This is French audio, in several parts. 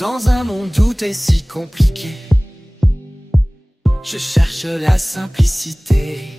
Dans un monde où t'es si compliqué, je cherche la simplicité,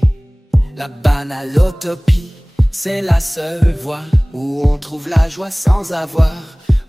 la banalotopie. C'est la seule voie où on trouve la joie sans avoir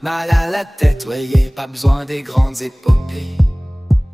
mal à la tête. Voyez, pas besoin des grandes épopées.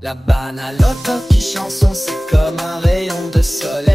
La banalotopie chanson, c'est comme un rayon de soleil.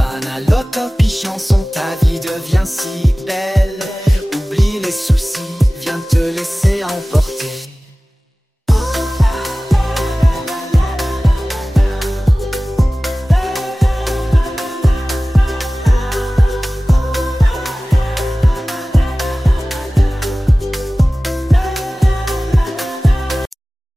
La banalotopie chanson, ta vie devient si belle. Oublie les soucis,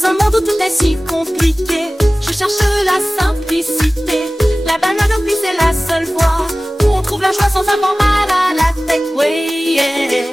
Dans un monde où tout est si compliqué, je cherche la simplicité. La banane au c'est la seule voie où on trouve la joie sans avoir mal à la tête. Yeah.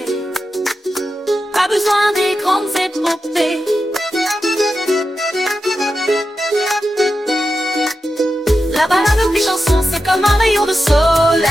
Pas besoin des grandes épopées. La banane au chanson, c'est comme un rayon de soleil.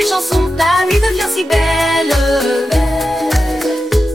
mes chansons, ta nuit devient si belle.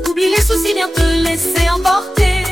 Oublie les soucis, viens te laisser emporter.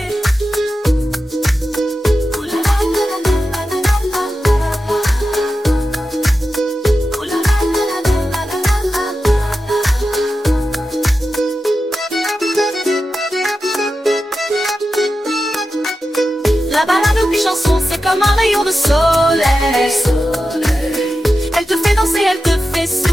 La balade ou mes chansons, c'est comme un rayon de soleil. soleil. Elle te fait danser, elle te fait sourire.